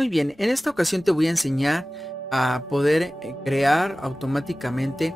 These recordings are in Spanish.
Muy bien, en esta ocasión te voy a enseñar a poder eh, crear automáticamente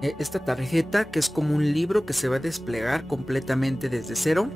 eh, esta tarjeta que es como un libro que se va a desplegar completamente desde cero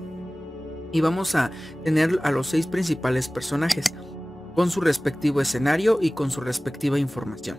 y vamos a tener a los seis principales personajes con su respectivo escenario y con su respectiva información.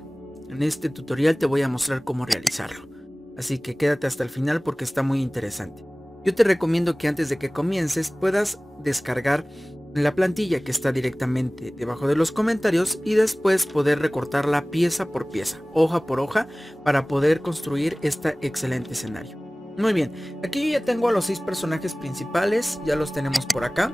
En este tutorial te voy a mostrar cómo realizarlo, así que quédate hasta el final porque está muy interesante. Yo te recomiendo que antes de que comiences puedas descargar la plantilla que está directamente debajo de los comentarios y después poder recortarla pieza por pieza, hoja por hoja, para poder construir este excelente escenario. Muy bien, aquí yo ya tengo a los seis personajes principales, ya los tenemos por acá.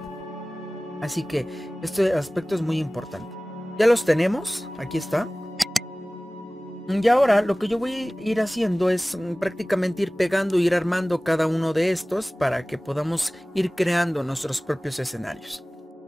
Así que este aspecto es muy importante. Ya los tenemos, aquí está. Y ahora lo que yo voy a ir haciendo es mm, prácticamente ir pegando, ir armando cada uno de estos para que podamos ir creando nuestros propios escenarios.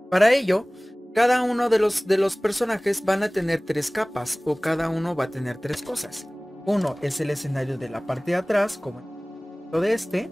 Para ello, cada uno de los, de los personajes van a tener tres capas o cada uno va a tener tres cosas. Uno es el escenario de la parte de atrás, como de este.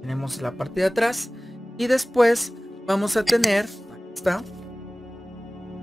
Tenemos la parte de atrás y después vamos a tener, esta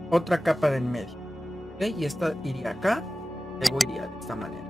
otra capa de en medio. Y esta iría acá luego iría de esta manera.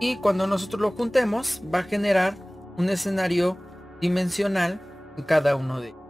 Y cuando nosotros lo juntemos, va a generar un escenario dimensional en cada uno de ellos.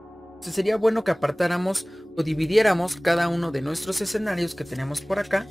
Entonces sería bueno que apartáramos o dividiéramos cada uno de nuestros escenarios que tenemos por acá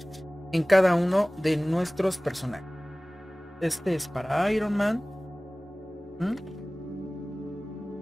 en cada uno de nuestros personajes. Este es para Iron Man.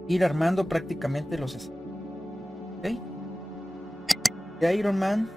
Ir armando prácticamente los escenarios. De Iron Man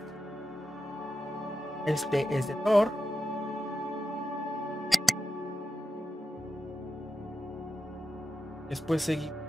este es de Thor. Después seguimos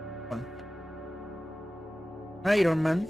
Iron Man.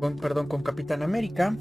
Con, perdón, con Capitán América.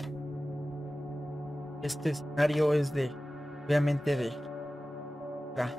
Este escenario es de, obviamente de la,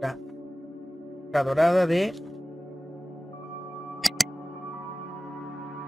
la, la dorada de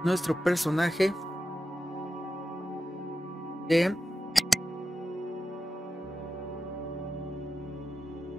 nuestro personaje de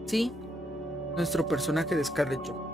sí nuestro personaje de Scarlett Johansson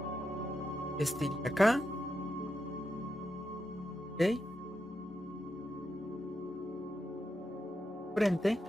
este iría acá. Ok. Frente.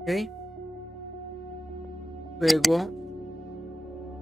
Ok. Luego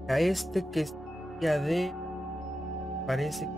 a este que ya de parece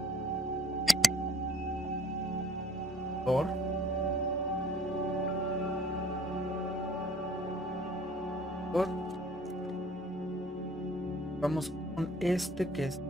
con este que es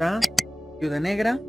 Ya. Ayuda negra.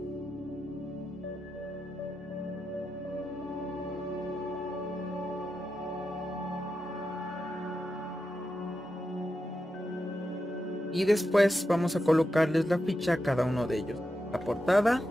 Y después vamos a colocarles la ficha a cada uno de ellos. La portada.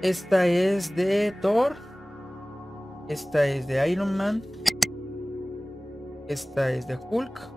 Esta es de Thor. Esta es de Iron Man. Esta es de Hulk.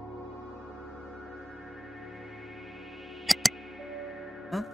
¿Ah?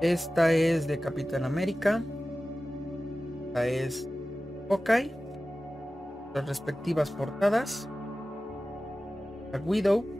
Esta es de Capitán América. Esta es Hawkeye. Las respectivas portadas. La Widow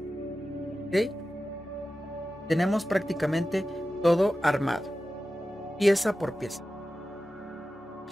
tenemos prácticamente todo armado. Pieza por pieza.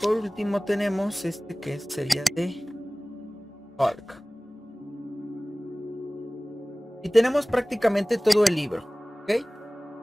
Por último tenemos este que sería de Hulk. Y tenemos prácticamente todo el libro. ¿ok?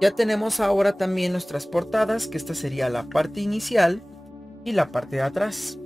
Ya tenemos ahora también nuestras portadas, que esta sería la parte inicial y la parte de atrás.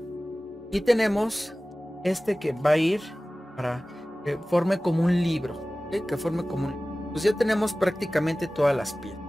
Y tenemos este que va a ir para que forme como un libro que forme como. Pues ya tenemos prácticamente todas las piezas.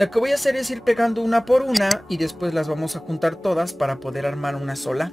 Lo que voy a hacer es ir pegando una por una y después las vamos a juntar todas para poder armar una sola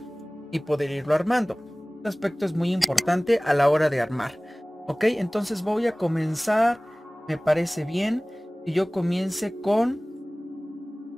y poder irlo armando. Este aspecto es muy importante a la hora de armar. Ok, entonces voy a comenzar, me parece bien, y yo comience con...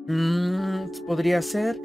Mmm, podría ser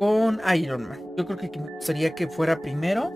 con Iron Man. Yo creo que gustaría que fuera primero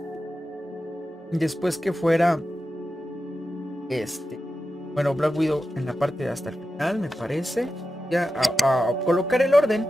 después que fuera este bueno Black Widow en la parte de hasta el final me parece ya a, colocar el orden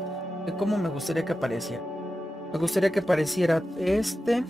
de cómo me gustaría que apareciera. Me gustaría que apareciera este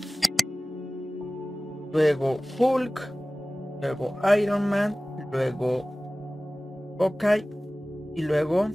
luego Hulk luego Iron Man luego Hawkeye y luego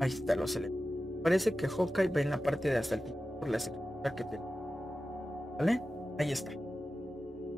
ahí está los elementos parece que Hawkeye va en la parte de hasta el final por la estructura que tenemos vale ahí está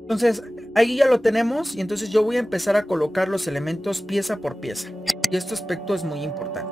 entonces, ahí ya lo tenemos y entonces yo voy a empezar a colocar los elementos pieza por pieza. Y este aspecto es muy importante.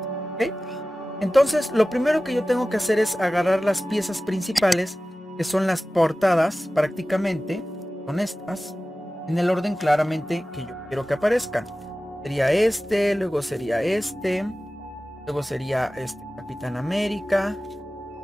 Entonces, lo primero que yo tengo que hacer es agarrar las piezas principales, que son las portadas prácticamente, con estas, en el orden claramente que yo quiero que aparezcan. Sería este, luego sería este, luego sería este Capitán América,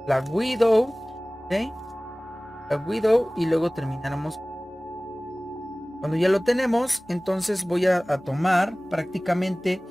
la Widow, La Widow y luego termináramos. Cuando ya lo tenemos, entonces voy a, tomar prácticamente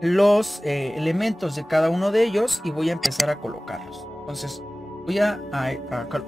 los eh, elementos de cada uno de ellos y voy a empezar a colocarlos. Entonces voy a,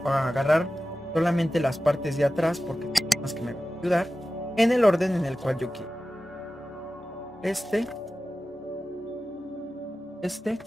agarrar solamente las partes de atrás porque más que me va a ayudar en el orden en el cual yo quiero. Este, este,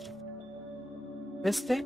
este,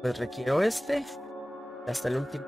pues requiero este, hasta el último,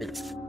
este.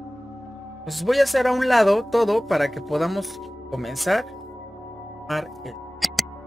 Pues voy a hacer a un lado todo para que podamos comenzar.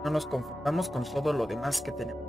No nos confundamos con todo lo demás que tenemos.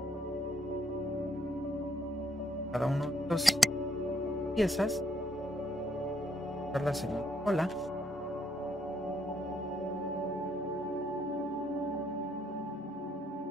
Cada uno de las piezas. Darlas en una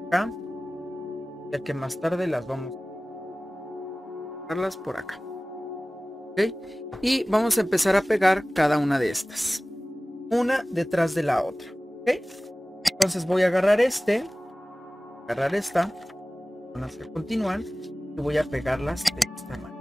Acá. Ya que más tarde las vamos a darlas por acá. Y vamos a empezar a pegar cada una de estas. Una detrás de la otra. Entonces voy a agarrar este. Agarrar esta. Van a continuar. Y voy a pegarlas de esta manera.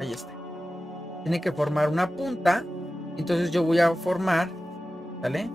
Ahí está. Tiene que formar una punta. Entonces yo voy a formar. ¿Vale?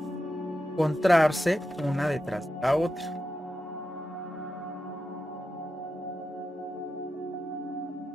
Encontrarse una detrás de la otra.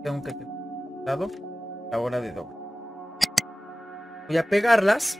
Tengo que tener cuidado la hora de doble. Voy a pegarlas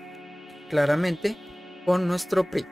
claramente con nuestro PRIT.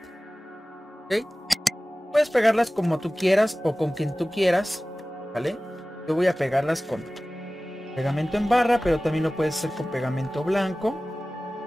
Puedes pegarlas como tú quieras o con quien tú quieras. ¿Vale? Yo voy a pegarlas con pegamento en barra, pero también lo puedes hacer con pegamento blanco.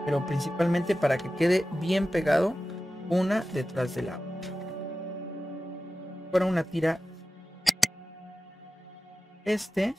Pero principalmente para que quede bien pegado una detrás de la otra. Fuera una tira este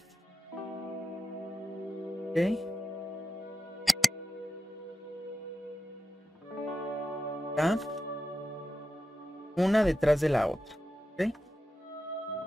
una detrás de la otra.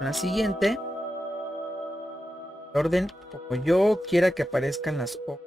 La siguiente. orden como yo quiera que aparezcan las hojas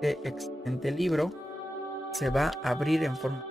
de excelente libro. Se va a abrir en forma.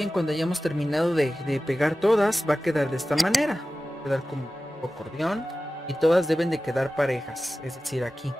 Bien, cuando hayamos terminado de, pegar todas, va a quedar de esta manera. Quedar como acordeón. Y todas deben de quedar parejas. Es decir, aquí.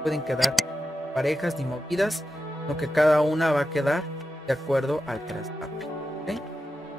Pueden quedar parejas ni movidas. Lo que cada una va a quedar de acuerdo al trastape.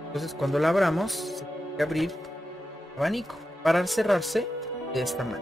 Entonces cuando la abramos, se tiene que abrir el abanico para cerrarse de esta manera.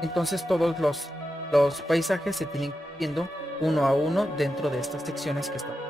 Entonces todos los, los paisajes se tienen viendo uno a uno dentro de estas secciones que están.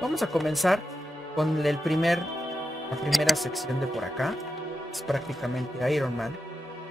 Vamos a comenzar con el primer, la primera sección de por acá. Es prácticamente Iron Man.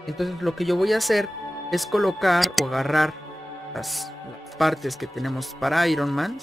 Entonces lo que yo voy a hacer es colocar o agarrar las, partes que tenemos para Iron Man.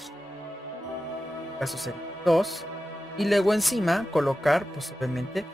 En caso sería dos. Y luego encima colocar posiblemente.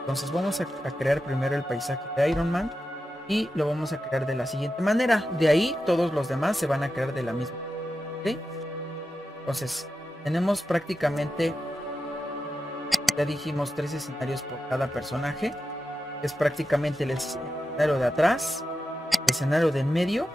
Entonces vamos a crear primero el paisaje de Iron Man y lo vamos a crear de la siguiente manera. De ahí todos los demás se van a crear de la misma. Entonces, tenemos prácticamente, ya dijimos, tres escenarios por cada personaje. Es prácticamente el escenario de atrás, el escenario de en medio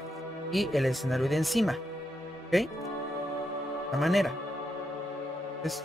y el escenario de encima. ¿Ok? De esta manera. Entonces,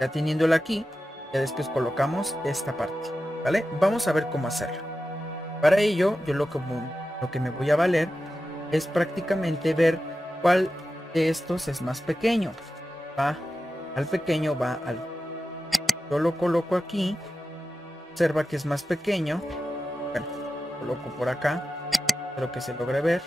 ya teniéndolo aquí, ya después colocamos esta parte. ¿Vale? Vamos a ver cómo hacerlo. Para ello, yo lo que, lo que me voy a valer es prácticamente ver cuál de estos es más pequeño. Va al pequeño, va al... Yo lo coloco aquí. Observa que es más pequeño. Bueno, coloco por acá. Espero que se logre ver.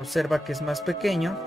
Observa que es más pequeño.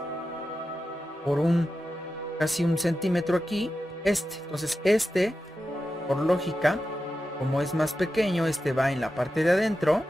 Por un casi un centímetro aquí. Este. Entonces este, por lógica, como es más pequeño, este va en la parte de adentro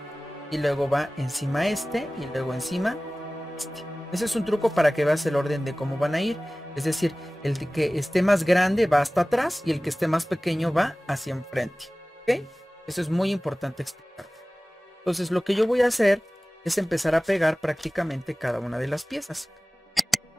y luego va encima este y luego encima este. Ese es un truco para que veas el orden de cómo van a ir. Es decir, el que esté más grande va hasta atrás y el que esté más pequeño va hacia enfrente. ¿Ok? Eso es muy importante explicar. Entonces lo que yo voy a hacer es empezar a pegar prácticamente cada una de las piezas.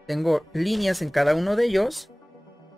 Tengo líneas en cada uno de ellos.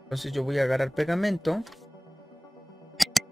Entonces yo voy a agarrar pegamento.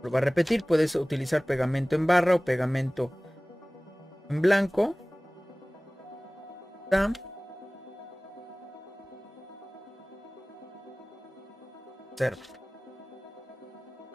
Lo va a repetir, puedes utilizar pegamento en barra o pegamento en blanco.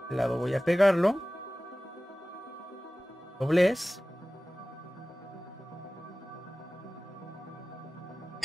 Lado voy a pegarlo. Doblez.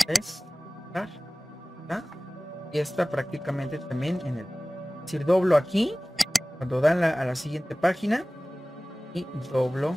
Es. Y está prácticamente también en el. Es decir, doblo aquí cuando dan a la siguiente página y doblo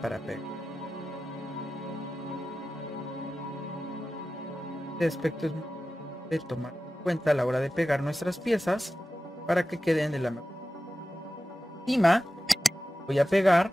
para pegar. Este aspecto es de tomar cuenta a la hora de pegar nuestras piezas para que queden de la mejor. Encima voy a pegar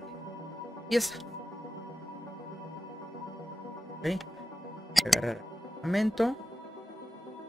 pieza. Agarrar pegamento,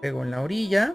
pego en la orilla.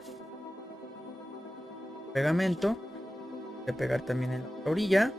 Pegamento. Voy a pegar también en la orilla.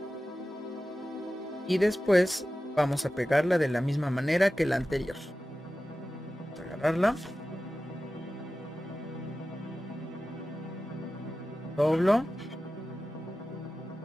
Y después vamos a pegarla de la misma manera que la anterior. Agarrarla doblo.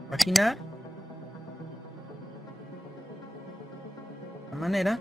Imaginar de manera.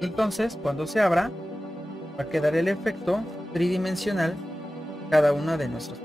Entonces, cuando se abra, va a quedar el efecto tridimensional cada una de nuestras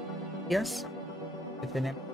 que tenemos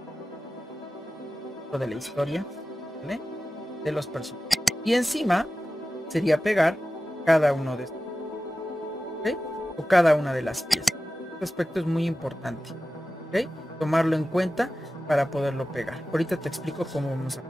de la historia de los personajes. Y encima sería pegar cada uno de estos. O cada una de las piezas. Este aspecto es muy importante. Tomarlo en cuenta para poderlo pegar. Ahorita te explico cómo vamos a...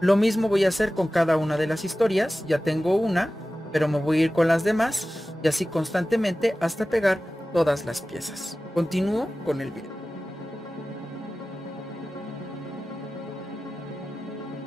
Lo mismo voy a hacer con cada una de las historias. Ya tengo una pero me voy a ir con las demás y así constantemente hasta pegar todas las piezas. Continúo con el video.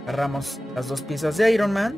Agarramos las dos piezas de Iron Man.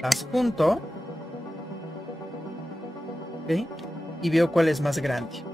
Las junto. ¿okay? Y veo cuál es más grande.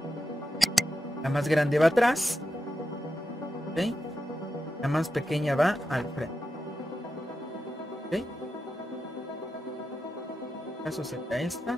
La más grande va atrás. ¿okay? La más pequeña va al frente. ¿okay? Caso sería esta.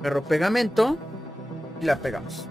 Perro pegamento y la pegamos.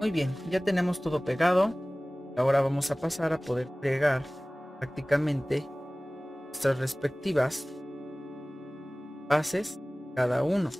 Muy bien, ya tenemos todo pegado. Ahora vamos a pasar a poder pegar prácticamente nuestras respectivas bases cada uno.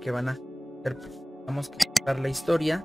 Que van a ser, vamos a dar la historia.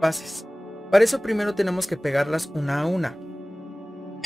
Bases. Para eso primero tenemos que pegarlas una a una.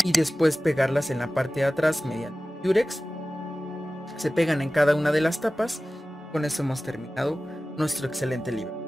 Y después pegarlas en la parte de atrás mediante Durex. Se pegan en cada una de las tapas. Con eso hemos terminado nuestro excelente libro.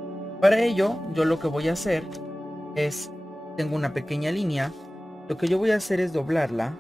Para ello, yo lo que voy a hacer es, tengo una pequeña línea, lo que yo voy a hacer es doblarla,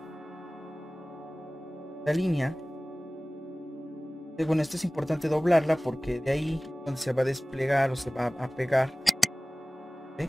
la línea, eh, bueno, esto es importante doblarla porque de ahí donde se va a desplegar o se va a pegar el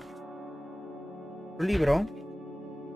libro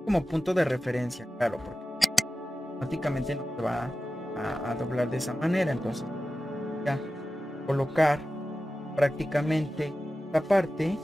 como punto de referencia, claro, porque automáticamente no se va a, a doblar de esa manera. Entonces ya colocar prácticamente parte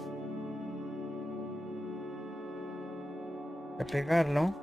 a pegarlo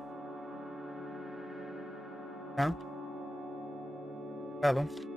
¿Ya? Lado.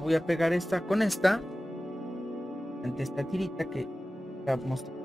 Voy a pegar esta con esta ante esta tirita que a mostrar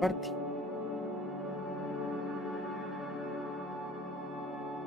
parte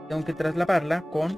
tengo que trasladarla con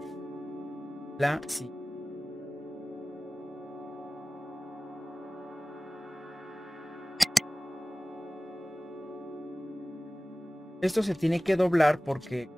la sí. Esto se tiene que doblar porque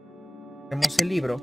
tenemos el libro,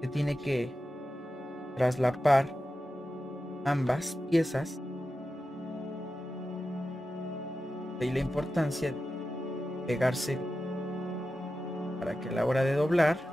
se tiene que traslapar ambas piezas. y la importancia de pegarse para que a la hora de doblar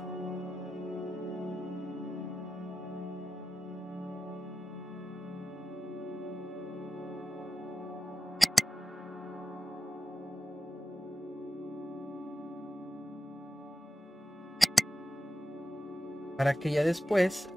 para que ya después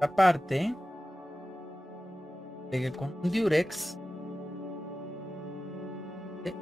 la parte con un diurex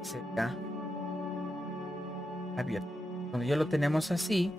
se está abierto. Cuando ya lo tenemos así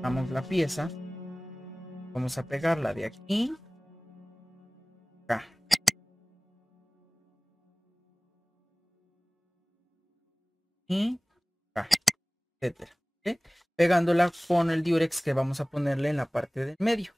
vamos la pieza. Vamos a pegarla de aquí. Acá. Y acá etcétera pegándola con el diurex que vamos a ponerle en la parte del medio.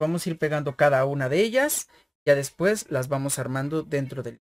Vamos a ir pegando cada una de ellas, ya después las vamos armando dentro del...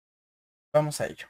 Vamos a ello.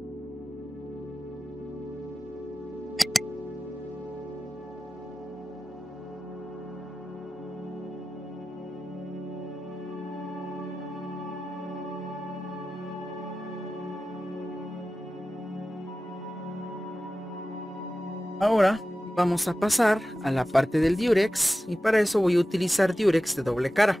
Ahora vamos a pasar a la parte del diurex y para eso voy a utilizar diurex de doble cara.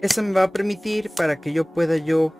Eso me va a permitir para que yo pueda yo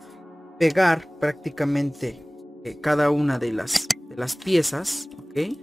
pegar prácticamente eh, cada una de las, de las piezas, ¿ok?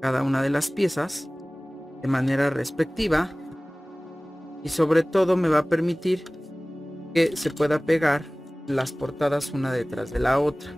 Cada una de las piezas de manera respectiva y sobre todo me va a permitir que se pueda pegar las portadas una detrás de la otra.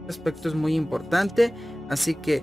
Este aspecto es muy importante, así que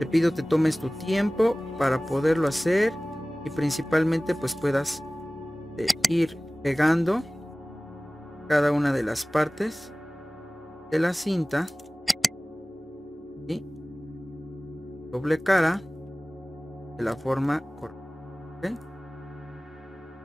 te pido te tomes tu tiempo para poderlo hacer y principalmente pues puedas eh, ir pegando cada una de las partes de la cinta y doble cara de la forma correcta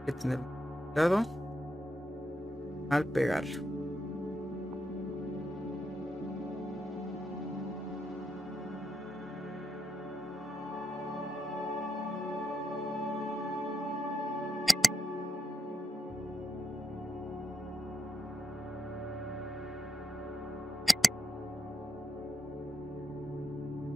hay que tener cuidado al pegarlo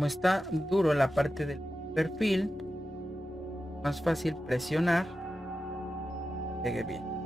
como está duro la parte del perfil, más fácil presionar, pegue bien.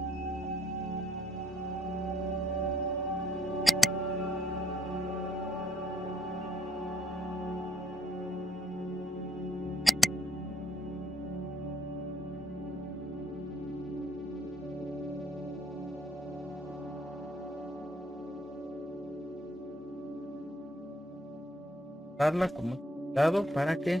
Darla con mucho cuidado para que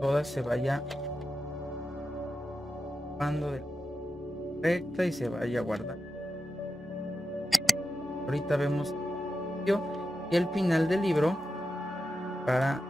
toda se vaya cuando de recta y se vaya a guardar ahorita vemos y el final del libro para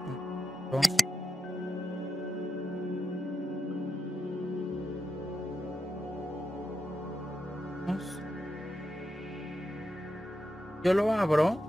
yo lo abro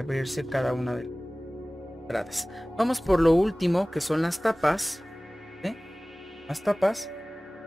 abrirse cada una de las entradas. Vamos por lo último, que son las tapas. Las tapas.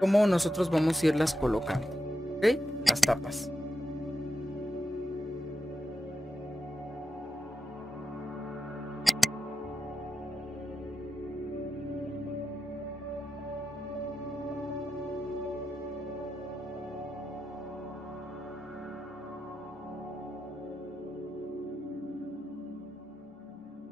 Como nosotros vamos a irlas colocando. Las tapas.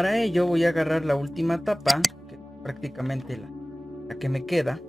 Para ello voy a agarrar la última tapa, que prácticamente la, que me queda,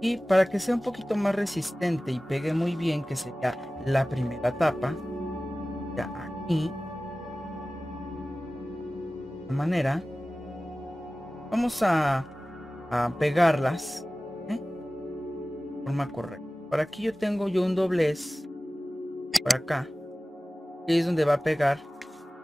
y para que sea un poquito más resistente y pegue muy bien, que sería la primera tapa, ya aquí, de manera, vamos a, a pegarlas, ¿eh? de forma correcta. Por aquí yo tengo yo un doblez, por acá, y es donde va a pegar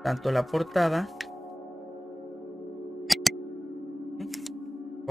tanto la portada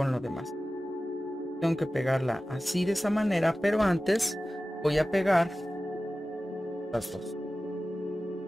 lo demás. Tengo que pegarla así de esa manera, pero antes voy a pegar las dos.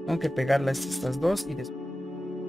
Tengo que pegarlas estas dos y después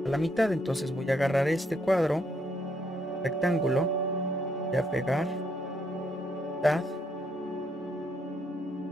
a la mitad. Entonces voy a agarrar este cuadro rectángulo, voy a pegar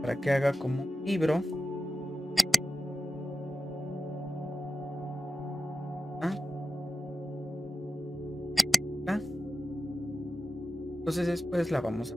para que haga como un libro Entonces después la vamos a...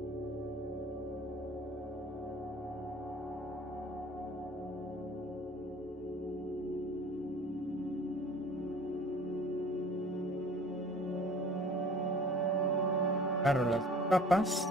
Agarro las papas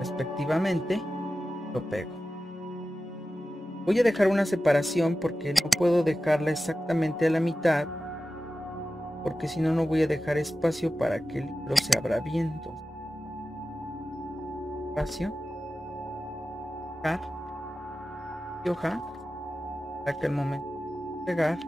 respectivamente, lo pego. Voy a dejar una separación porque no puedo dejarla exactamente a la mitad porque si no no voy a dejar espacio para que el libro se abra bien espacio. Y hoja para que el momento de pegar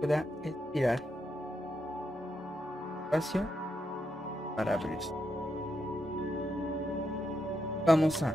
pueda estirar. Espacio para abrir vamos a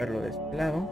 verlo de este lado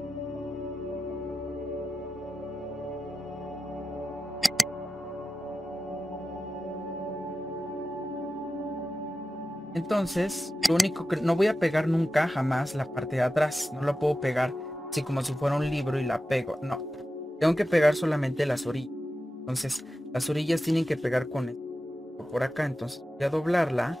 Entonces, lo único que no voy a pegar nunca jamás la parte de atrás. No la puedo pegar así como si fuera un libro y la pego. No. Tengo que pegar solamente las orillas. Entonces, las orillas tienen que pegar con esto por acá. Entonces, voy a doblarla.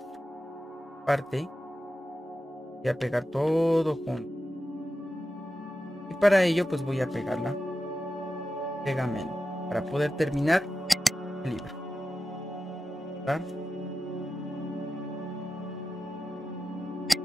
Parte. Voy a pegar todo junto. Y para ello, pues voy a pegarla. Pegamento. Para poder terminar el libro.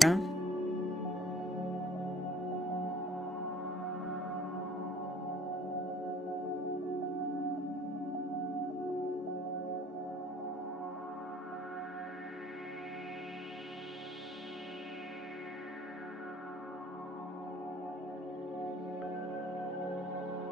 ¿Ah?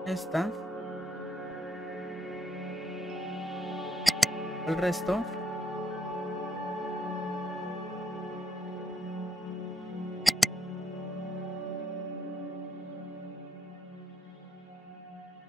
Esta. El resto.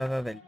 Del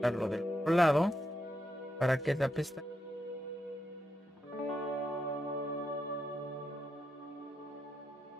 lo del otro lado para que la pestaña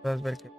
puedas ver que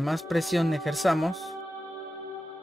más presión ejerzamos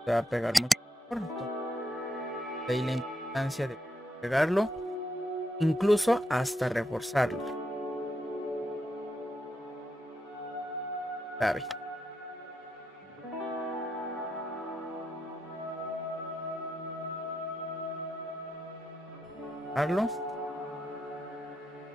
se va a pegar mucho de ahí la importancia de pegarlo incluso hasta reforzarlo. Clave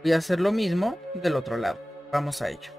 voy a hacer lo mismo del otro lado. Vamos a ello.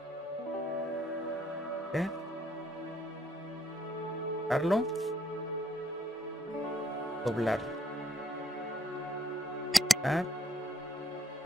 Doblarlo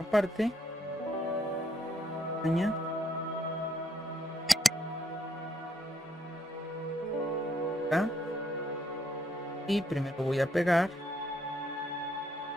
doblarlo aparte y primero voy a pegar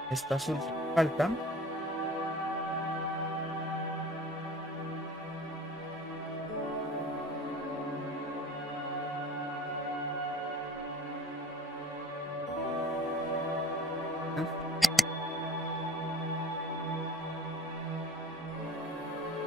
esta azul falta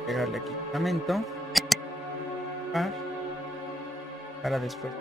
pegarle aquí para después.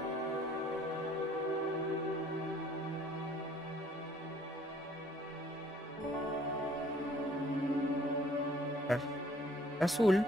Azul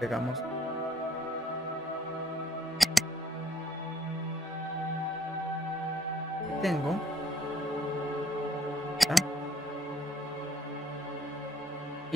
pegamos. Tengo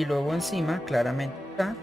y luego encima claramente está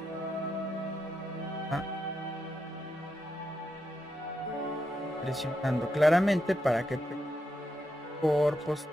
presionando claramente para que cuerpos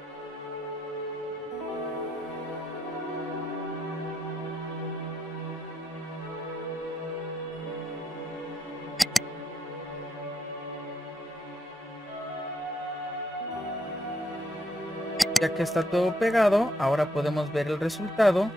Ya que está todo pegado, ahora podemos ver el resultado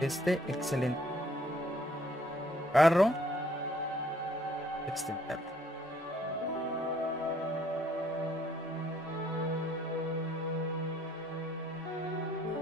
este excelente carro extenderlo.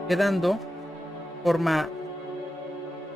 Quedando forma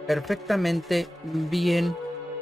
perfectamente bien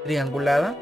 triangulada.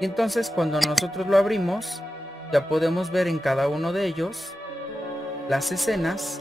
Y entonces cuando nosotros lo abrimos, ya podemos ver en cada uno de ellos las escenas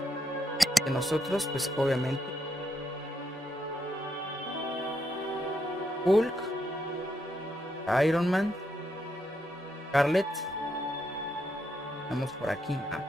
que nosotros, pues obviamente, Hulk, Iron Man, Scarlet, vamos por aquí, ah.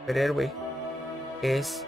superhéroe, es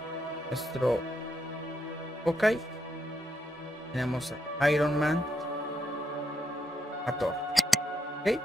nuestro Hawkeye, tenemos a Iron Man, a Thor, ¿ok?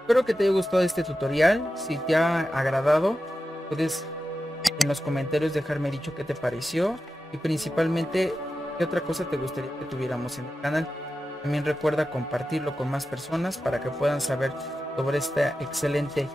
Espero que te haya gustado este tutorial, si te ha agradado, Puedes en los comentarios dejarme dicho qué te pareció. Y principalmente otra cosa te gustaría que tuviéramos en el canal. También recuerda compartirlo con más personas para que puedan saber sobre este excelente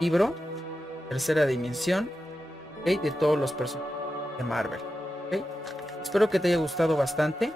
libro, tercera dimensión, de todos los personajes de Marvel. Espero que te haya gustado bastante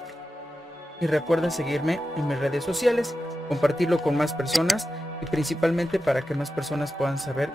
y recuerda seguirme en mis redes sociales, compartirlo con más personas y principalmente para que más personas puedan saber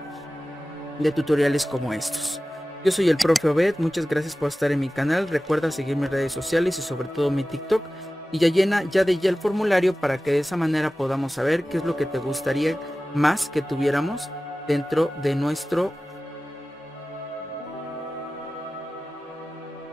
de tutoriales como estos. Yo soy el profe Obed, muchas gracias por estar en mi canal, recuerda seguirme en redes sociales y sobre todo mi TikTok y ya llena ya de ya el formulario para que de esa manera podamos saber qué es lo que te gustaría más que tuviéramos dentro de nuestro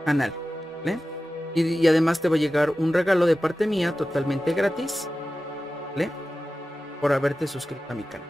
canal. Y, además te va a llegar un regalo de parte mía totalmente gratis por haberte suscrito a mi canal.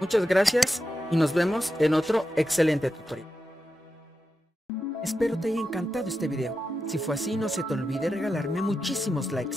Muchas gracias y nos vemos en otro excelente tutorial. Espero te haya encantado este video. Si fue así, no se te olvide regalarme muchísimos likes.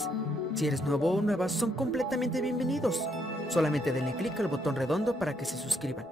Si eres nuevo o nueva, son completamente bienvenidos. Solamente denle clic al botón redondo para que se suscriban.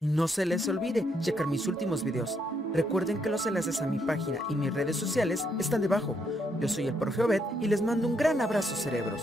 No se les olvide checar mis últimos videos. Recuerden que los enlaces a mi página y mis redes sociales están debajo. Yo soy el profe Obed y les mando un gran abrazo cerebros.